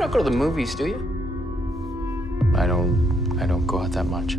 don't go to the movies, do you? I don't. I don't go out that much.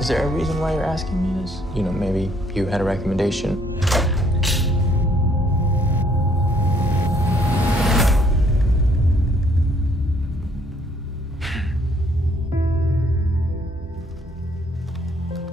Is there a reason why you're asking me this? You know, maybe you had a recommendation.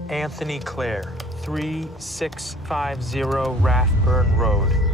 Anthony Claire, 3650 Rathburn Road.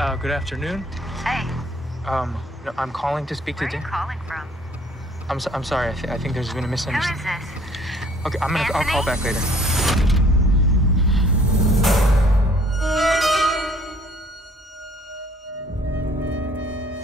Hello? Uh, good afternoon. Hey, Um, no, I'm calling to speak where to are you Dan. calling from? I'm, so, I'm sorry. I, th- I think there's been a misunderstanding. Who is this? Okay, I'm gonna. I'll call back later.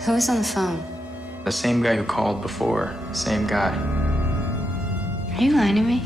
Who was on the phone? The same guy who called before. Same guy. Are you lying to me?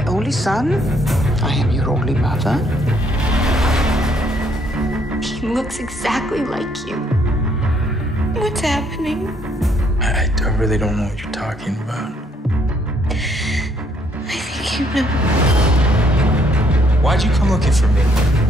My only son. I am your only mother. He looks exactly like you. What's happening? I, I really don't know what you're talking about. I think you know. Why'd you come looking for me?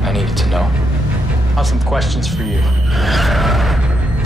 I needed to know. I have some questions for you.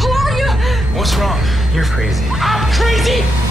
Who are you? What's wrong? You're crazy. I'm crazy!